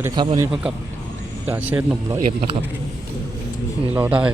วัสดีครับวันนี้พบกับจ่าเชษหนุ่มร้อยเอ็ดนะครับนนี้เราได้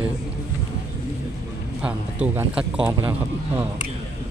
ผ่านประตูการคัดกรองไปแล้วครับก็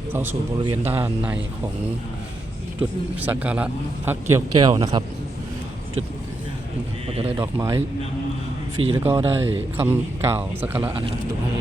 เข้าสู่บริเวณด้านในของจุดสักการะพระเกี่ยวแก้วนะครับ จุดเราจะได้ดอกไม้ฟรีแล้วก็ได้คำกล่าวสักการะนะครับดูให้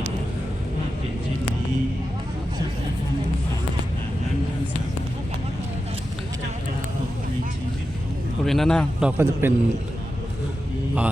ณด้านหน้าเราก็จะเป็น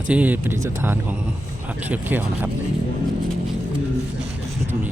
ที่ประดิษฐานของพระเกี่ยวแก้วนะครับก็จะมี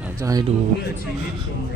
เราจะให้ดู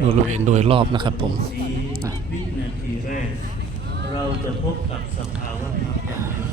บริเวณโดยรอบนะครับผมวินาทีแรกเราจะพบกับสภาวะธรรมอย่างหนึ่ง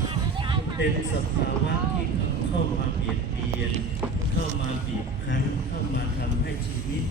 เป็นสภาวะที่เข้ามาเบียดเบียน เข้ามาบีบคั้น เข้ามาทำให้ชีวิต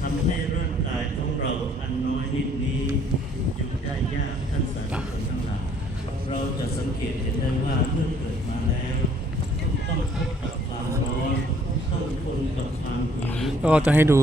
ทำให้ร่างกายของเราอันน้อยนิดนี้อยู่ได้ยากท่านสาธุชนทั้งหลายเราจะสังเกตเห็นได้ว่าเมื่อเกิดมาแล้ว ต้องพบกับความร้อนต้องทนกับความหิวก็จะให้ดู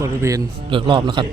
บริเวณโดยรอบนะครับ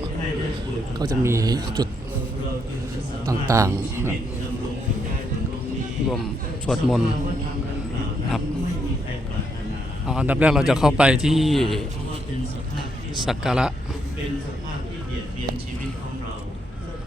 ก็จะมีจุดต่างๆรวมสวดมนต์ครับอันดับแรกเราจะเข้าไปที่ สักการะเป็นสภาพที่เบียดเบียนชีวิตของเรา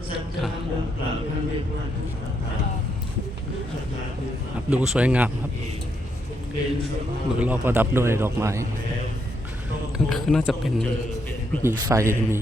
สัจจะองค์กล่าวท่านเรียกว่าทุกขตาทุกขตาคือความครับดูสวยงามครับเป็นสภาพโดยรอบประดับด้วยดอกไม้กลางคืนน่าจะเป็นมีไฟมี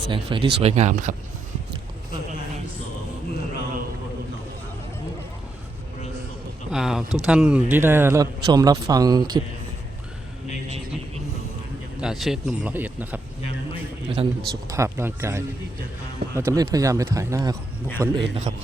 แสงไฟที่สวยงามนะครับประการที่สองเมื่อเราทนต่อความทุกข์ประสบกับอ่าทุกท่านที่ได้รับชมรับฟังคลิป ในชีวิตของเรานั้นยัง จ่า เชษฐ์หนุ่มร้อยเอ็ดนะครับยังไม่ให้ท่านสุขภาพร่างกายที่จะตามมาเราจะไม่พยายามไปถ่ายหน้าของบุคคลอื่นนะครับ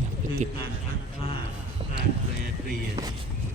อย่าไปคือติดการพลัดพรากการแปรเปลี่ยน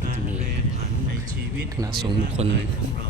การแปรผันในชีวิตคณะสงฆ์บุคคลของเรา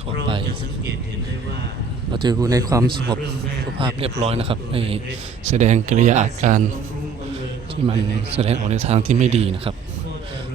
ทั่วเราไปจะสังเกตเห็นได้ว่าเราจะอยู่ในความสงบสุภาพเรียบร้อยนะครับไม่แสดงกิริยาอาการที่มันแสดงออกในทางที่ไม่ดีนะครับ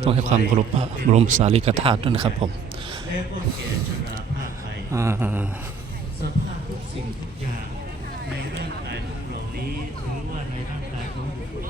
ต้องให้ความเคารพพระบรมสารีริกธาตุด้วยนะครับผม สภาพทุกสิ่งทุกอย่างในร่างกายของเรานี้หรือว่าในร่างกายของบุคคล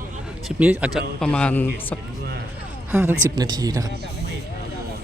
คลิปนี้อาจจะประมาณสักเห็นว่า5-10ถึงนาทีนะครับ ไม่ถาวร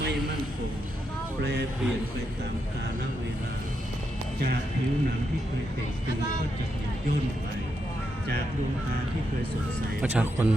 ไม่มั่นคงแปรเปลี่ยนไปตามกาลเวลา จากผิวหนังที่เคยเต่งตึงก็จะหย่อนย่นไป จากดวงตาที่เคยสดใสประชาชน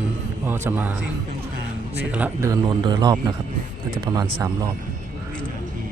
ก็จะมาสิ่งต่างๆในสักการะเดินวนโดยรอบนะครับน่าจะประมาณ3รอบ วินาที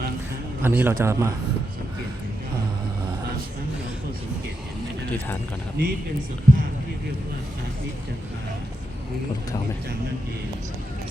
บางครั้ง อันนี้เราจะมาสังเกตเห็นได้อ่าบางครั้งเราก็สังเกตเห็นไม่อได้ธิษฐานก่อนนะครับนี้เป็นสภาพที่เรียกว่าอานิจจตาหรือรองเท้าไหมจังนั่นเอง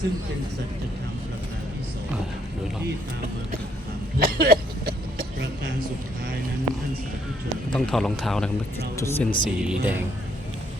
ซึ่งเป็นสัจธรรมประการที่สองอ่าโดยรอบที่ตามมากับความทุกข์ประการสุดท้ายนั้นท่านสาธุชนต้องถอดรองเท้านะครับจุดเส้นสีแดง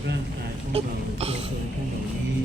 ร่างกายของเราตัวตนของเรานี้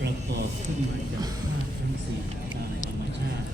ประกอบขึ้นมาจากธาตุทั้งสี่ตามธรรมชาติ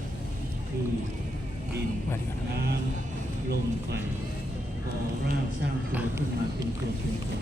คือ มาดินน้ำลมไฟก่อร่างสร้างตัวขึ้นมาเป็นตัวเป็นตน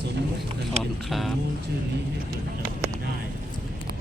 สมมติกันเป็นครัชื่อชื่อนี้ให้เกิดจำกันได้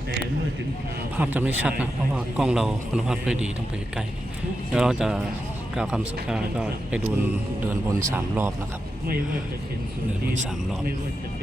แต่เมื่อถึงคราวภาพจะไม่ชัดนะ เพราะว่ากล้องเราคุณภาพไม่ดีต้องไปใกล้เดี๋ยวเราจะกล่าวคำสักการก็ไปดูเดินบนสามรอบนะครับ ไม่ว่าจะเป็นส่วนเดินดินสามรอบไม่ว่าจะเป็น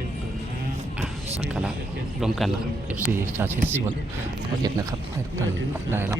สักการะร่วมกันนะครับ FC ชาวเชษสวนร้อยเอ็ดนะครับ ให้ทุกท่านได้รับ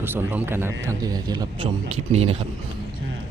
กุศลร่วมกันนะครับท่านที่ได้รับชมคลิปนี้นะครับชาติ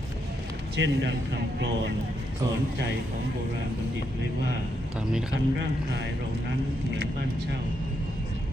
เช่นดังคำกลอนสอนใจของโบราณบัณฑิตไว้ว่าตามนี้นะคคัรับนร่างกายเรานั้นเหมือนบ้านเช่า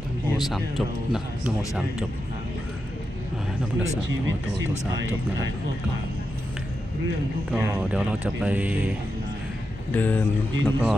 นะโมสามจบนะครับนะโมสามจบอ่านะโมตัสสะภะคะวะโตอะระหะโตสามจบนะครับเรื่องทุกก็เดี๋ยวเราจะไปเดินแล้วก็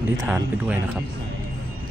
อธิษฐานไปด้วยนะครับ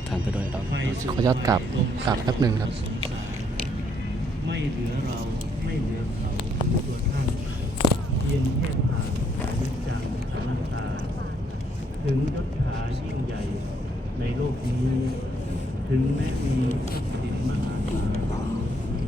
ฐานไปด้วยเราขออนุญาตกราบกราบแป๊บหนึ่งครับไม่เหลือเราไม่เหลือเขาตัวท่านเพียงแค่ผ่านอนิจจังอนัตตา ถึงยศถายิ่งใหญ่ในโลกนี้ ถึงแม้มีทรัพย์สินมหาศาล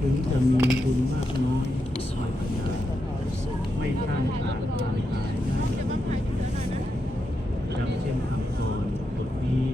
ถึงจะมีบุญมากน้อยสอยปัญญาไม่ต้านทานความตายได้ดังเช่นคำกรบทนี้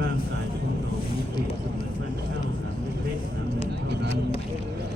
ร่างกายของเรานี้เปรียบเสมือนบ้านเช่าหลังเล็กๆหลังหนึ่งเท่านั้น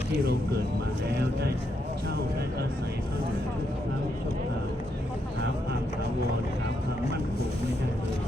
ที่เราเกิ ดมาแล้วได้เช่าได้อาศัยเข้าถึงน้ำชั่วคราวหาความถาวรหาความมั่นคงไม่ได้เลย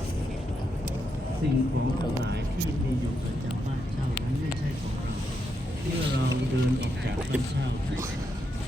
สิ่งของทั้งหลายที่มีอยู่ประจำบ้านเช่านั้นไม่ใช่ของเราเมื่อเราเดินออกจากบ้านเช่า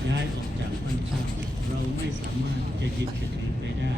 ย้ายออกจากบ้านเช่าเราไม่สามารถจะหยิบจะถือไปได้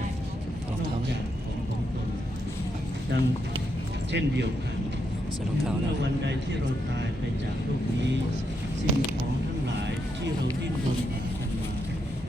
นอกจากของของตนดังเช่นเดียวกันใส่รองเมื่อวันใดที่เราตายไปจากโลกนี้ สิ่งของ เราดิ้นรนกันมา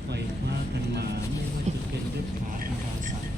ไขว่คว้ากันมา ไม่ว่าจะเป็นยศถาอาภาศักดิ์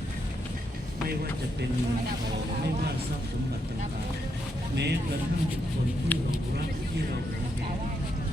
ไม่ว่าจะเป็นเงินทองไม่ว่าทรัพย์สมบัติต่างๆแม้กระทั่งบุคคลที่เรารักที่เราหวงแหน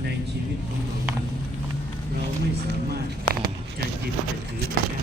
ในชีวิตของเรานั้นเราไม่สามารถอ่าจะหยิบจะถือไปได้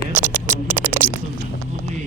และบุคคลที่จะอยู่เบื้องหลังก็ไม่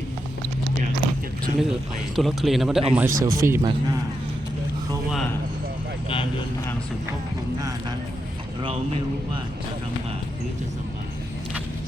อยากที่จะที่ตามไม่เราไปตัวรถทะเลนะไม่ได้เอาไม้เซลฟี่มาหน้เพราะว่าการเดินทางสู่ภพภูมิหน้านั้น เราไม่รู้ว่าจะลำบากหรือจะสบาย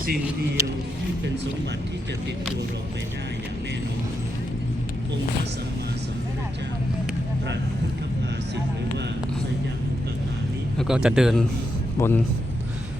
สิ่งเดียวที่เป็นสมบัติที่จะติดตัวเราไปได้อย่างแน่นอนองค์พระ สัมมาสัมพุทธเจ้าตรัสพุทธภาษิตไว้ว่าสยังปะทานิแล้วก็จะเดินบน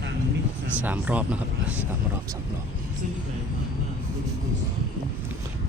ตังมิตังสามรอบนะครับสามรอบสามรอบซึ่งแปลว่าบุญกุศล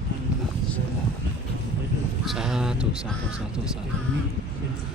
อันบุญทำไว้ด้วยสาธุสาธุสาธุสาธุนี้เป็นสิ่ง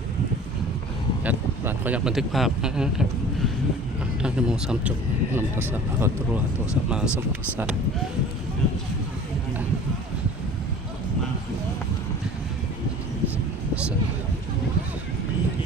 ยัดร้านขอยากบันทึกภาพนะครับอะท่านนโมสามจบนำตัสสะภะคะวตอะระสัมมาสัมพุทธัสสะมาก สัม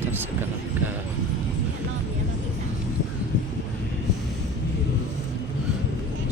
ตัสสะกะระกะ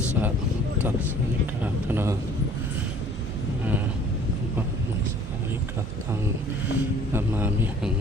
สะตัสสะกะระนะอ่าปะมัสสะริกะตังนามามิหัง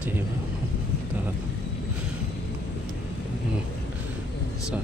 เจวะตาสะ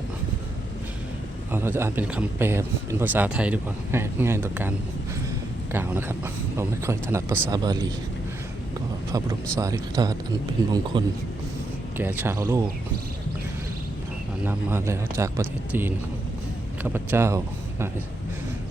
เอาเราจะอ่านเป็นคำแปลเป็นภาษาไทยดีกว่าง่ายง่ายต่อการ กล่าวนะครับ เราไม่ค่อยถนัดภาษาบาลี ก็พระบรมสารีริกธาตุอันเป็นมงคลแก่ชาวโลกนำมาแล้วจากประเทศจีน ข้าพเจ้านาย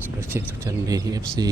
สุรเชษฐ์สุจันทร์มีเอฟซี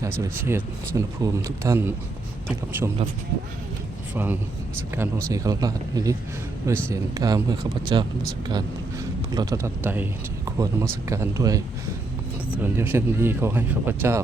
จากสุรเชษฐ์สุนภูมิทุกท่านที่รับชมรับฟังสการพงศรีคารราชนี้ด้วยเสียงกลาเมื่อข้าพเจ้านมัสการพระรัตนตรัยที่ควรนมัสการด้วย ส่วนเดียวเช่นนี้ขอให้ข้าพเจ้า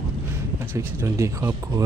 และสุขสันดีครอบครัว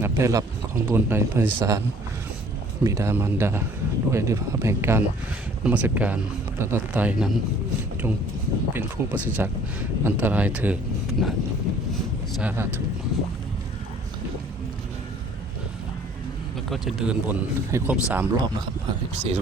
นับได้รับของบุญในพระสารบิดามารดา ด้วยอนุภาพแห่งการนมัสการพระรัตนตรัยนั้น จงเป็นผู้ปราศจากอันตรายเถิดนะสาธุแล้วก็จะเดินบนให้ครบสามรอบนะครับให้สี่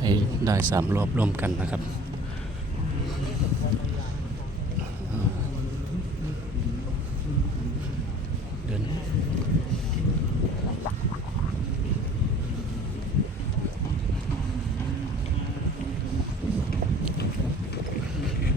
ให้ได้สามรอบร่วมกันนะครับ เดิน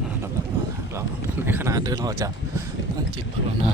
อ่าแล้วก็เราในขณะเดินเราจะตั้งจิตภาวนา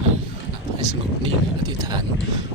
ให้สงบนิ่งอธิษฐาน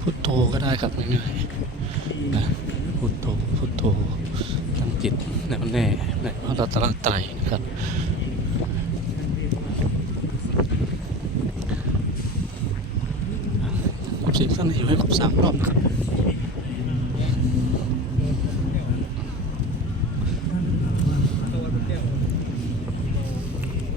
พุทโธก็ได้ครับง่ายๆนะพุทโธพุทโธตั้งจิตแน่วแน่ในพระรัตนตรัยนะครับผมเสียงสั้นอยู่ให้ครบสามรอบครับ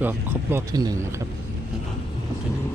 ก็ครบรอบที่หนึ่งนะครับรอบที่หนึ่ง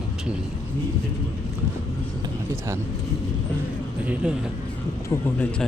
รอบที่หนึ่งก็อธิษฐานไปเรื่อยครับทุกคนในใจ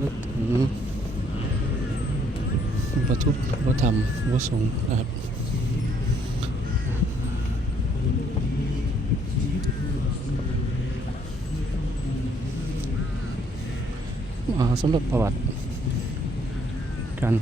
นึกถึงพระทุกพระธรรมพระสงฆ์นะครับอ่าสำหรับประวัติการ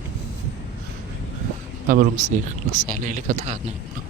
ระบรมศรีรักษาเลลิกธาตุเนี่ยเนาะ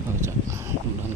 ก็จะด้าน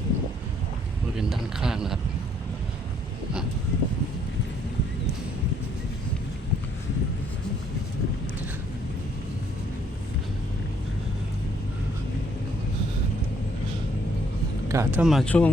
บริเวณด้านข้างนะครับกาศถ้ามาช่วง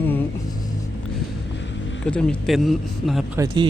ก็จะมีเต็นท์นะครับใครที่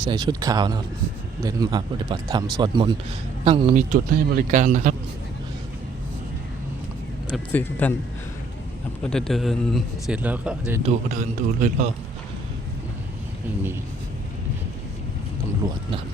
ใส่ชุดขาวนะครับ เดินมาปฏิบัติธรรมสวดมนต์นั่งมีจุดให้บริการนะครับเอฟซีทุกท่านนะครับก็จะเดินเสร็จแล้วก็อาจจะดูเดินดูเลยรอบมีตำรวจนะครับ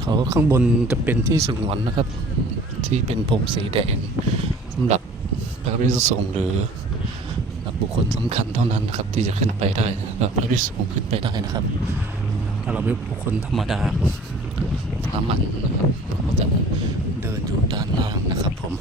เขาข้างบนจะเป็นที่สงวนนะครับ ที่เป็นพรมสีแดงสำหรับพระภิกษุสงฆ์หรือบบุคคลสำคัญเท่านั้นนะครับ ที่จะขึ้นไปได้นะครับพระภิกษุสงขึ้นไปได้นะครับ เราเป็นบุคคลธรรมดาสามัญนะครับเราจะเดินอยู่ด้านล่างนะครับ ผม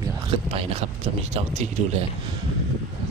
เวลาขึ้นไปนะครับ จะมีเจ้าที่ดูแล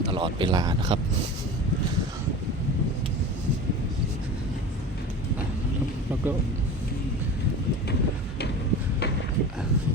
ตลอดเวลานะครับแล้วก็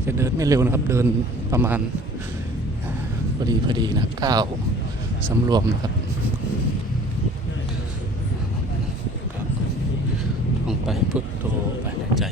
จะเดินไม่เร็วนะครับ เดินประมาณพอดีพอดีนะครับก้าวสำรวมนะครับลง ไปพุทโธไปในใจ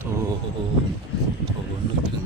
โธโธนึกถึง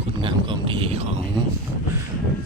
คุณงามความดีของ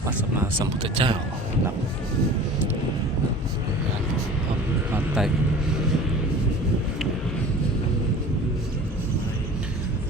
พระสัมมาสัมพุทธเจ้านะครับงานมาไต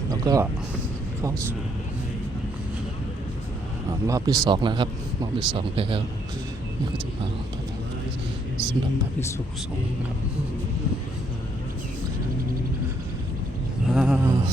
แล้วก็เข้าสู่อ่ารอบที่สองแล้วครับรอบที่สองแล้วนี่ก็จะมาสำหรับพระพิสุสงฆ์ครับ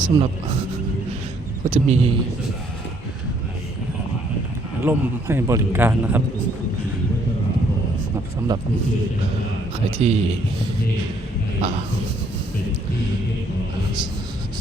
สำหรับก็จะมีร่มให้บริการนะครับครับสำหรับใครที่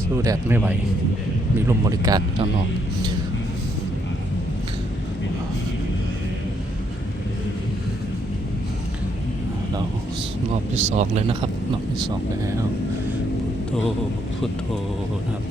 สู้แดดไม่ไหว มีลมบริการด้านนอกเรอบที่สองเลยนะครับรอบที่สองแล้วพุทโธพุทโธนะครับ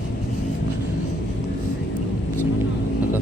แล้วก็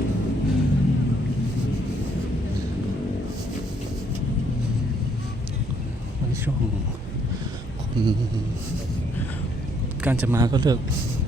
ในช่วงคนการจะมาก็เลือก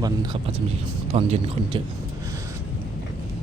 วันครับอาจจะมีตอนเย็นคนเยอะ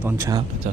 ตอนเช้าอาจจะ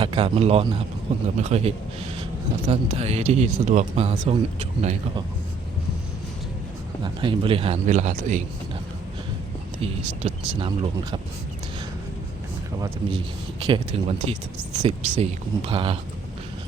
อากาศมันร้อนนะครับ คนก็ไม่ค่อย ท่านใดที่สะดวกมาช่วงช่วงไหนก็นะให้บริหารเวลาตัวเองนะครับที่จุดสนามหลวงนะครับก็ว่าจะมีแค่ถึงวันที่ 14 กุมภา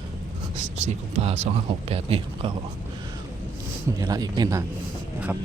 14 กุมภา2568 นี่ก็มีเวลาอีกไม่นานนะครับ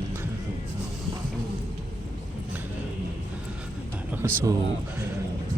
แล้วก็สู่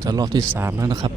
จะรอบที่ 3 แล้วนะครับ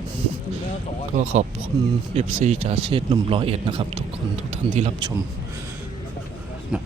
ก็ขอบคุณ FC จากเชษฐ์หนุ่มร้อยเอ็ดนะครับ ทุกคนทุกท่านที่รับชมนะ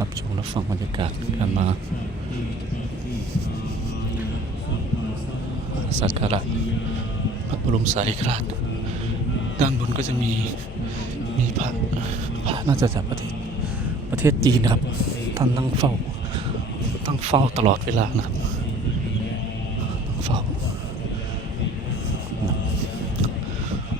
รับชมรับฟังบรรยากาศการมาสักการะพระบรมสารีริกธาตุด้านบนก็จะมีมีพระพระน่าจะจากประเทศประเทศจีนนะครับ ท่านนั่งเฝ้าตั้งเฝ้าตลอดเวลานะครับ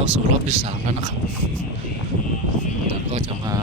เข้าสู่รอบที่สามแล้วนะครับแล้วก็จะมา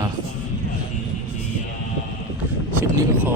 คลิปนี้ก็ขอ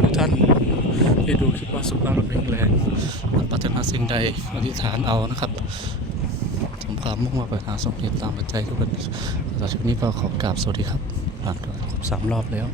ทุกท่านได้ดูคลิปว่าสุขภาพแข็งแรงปรารถนาสิ่งใดอธิษฐานเอานะครับสมความมุ่งมั่นปรารถนาสมเด็จตามปัจจัยทุกคนสำหรับคลิปนี้ก็ขอกราบสวัสดีครับผ่านก็ครบสามรอบแล้ว